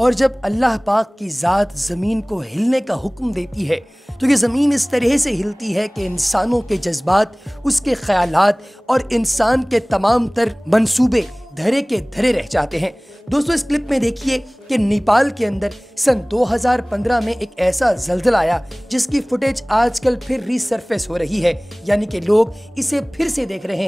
और जब अल्लाह पाक की ज़ात ज़मीन को हिलने का हुक्म देती है तो ये ज़मीन इस तरह से हिलती है कि इंसानों के जज्बात, उसके ख्यालात और इंसान के तमाम तर मंसूबे धरे के धरे रह जाते हैं। दोस्तों, इस क्लिप में देखिए कि नेपाल के अंदर सन 2015 में एक ऐसा जल्जला आया जिसकी फुटेज आजकल फिर रीसरफेस हो रही है। यानी कि लोग इसे फिर से देख रहे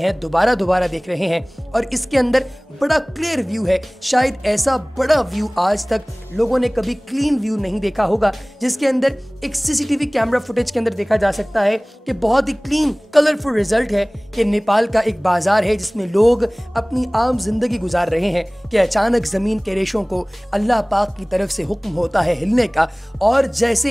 हैं, दोबारा दोबारा देख रहे हैं और इसके अंदर बड़ा क्लियर व्यू है। शायद ऐसा बड़ा व्यू आज तक लोगों ने कभी क्लीन व्यू नहीं देखा होगा, जिसके अंदर एक सीसीटीवी कैमरा फुटेज के अंदर देखा जा सकता है कि बहुत ही क्लीन कलरफुल रिज़ल्ट है कि नेपाल का एक बाज़ार है जिसमें लोग अपनी आम ज़िंदगी गुजार रहे हैं कि अचानक ज़मीन के रेशों को अल्लाह पाक की तरफ़ से हुक्म होता है हिलने का। और जैसे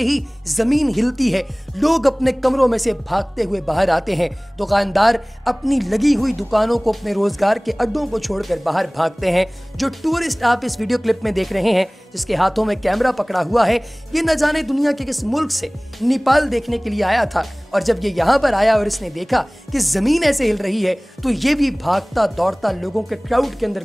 ही ज़मीन हिलती है, लोग अपने कमरों में से भागते हुए बाहर आते हैं। दुकानदार अपनी लगी हुई दुकानों को अपने रोज़गार के अड्डों को छोड़कर बाहर भागते हैं, जो टूरिस्ट आप इस वीडियो क्लिप में देख रहे हैं, जिसके हाथों में कैमरा पकड़ा हुआ है। ये न जाने दुनिया के किस मुल्क से नेपाल देखने के लिए आया था। और जब ये यहाँ पर आया और इसने देखा कि ज़मीन ऐसे हिल रही है तो ये भी भागता दौड़ता लोगों के क्राउड के अंदर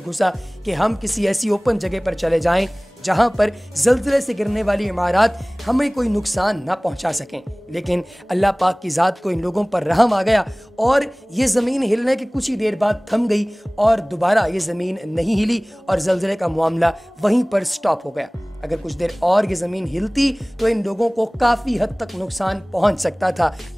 घुसा कि हम किसी ऐसी ओपन जगह पर चले जाएँ जहाँ पर जल्जले से गिरने वाली इमारत हमें कोई नुकसान ना पहुँचा सकें। लेकिन अल्लाह पाक की ज़ात को इन लोगों पर रहम आ गया और ये ज़मीन हिलने के कुछ ही देर बाद थम गई और दोबारा ये ज़मीन नहीं हिली और जल्जले का मामला वहीं पर स्टॉप हो गया। अगर कुछ देर और ये ज़मीन हिलती तो इन लोगों को काफ़ी हद तक नुकसान पहुँच सकता था।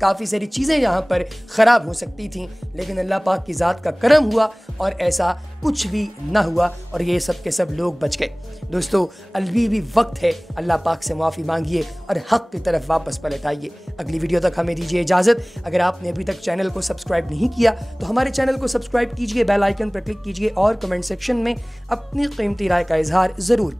काफ़ी सारी चीज़ें यहाँ पर ख़राब हो सकती थीं, लेकिन अल्लाह पाक की ज़ात का करम हुआ और ऐसा कुछ भी ना हुआ और ये सब के सब लोग बच गए। दोस्तों, अभी भी वक्त है, अल्लाह पाक से माफ़ी मांगिए और हक की तरफ़ वापस पलट आइए। अगली वीडियो तक हमें दीजिए इजाज़त। अगर आपने अभी तक चैनल को सब्सक्राइब नहीं किया तो हमारे चैनल को सब्सक्राइब कीजिए, बेल आइकन पर क्लिक कीजिए और कमेंट सेक्शन में अपनी कीमती राय का इजहार ज़रूर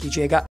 कीजिएगा।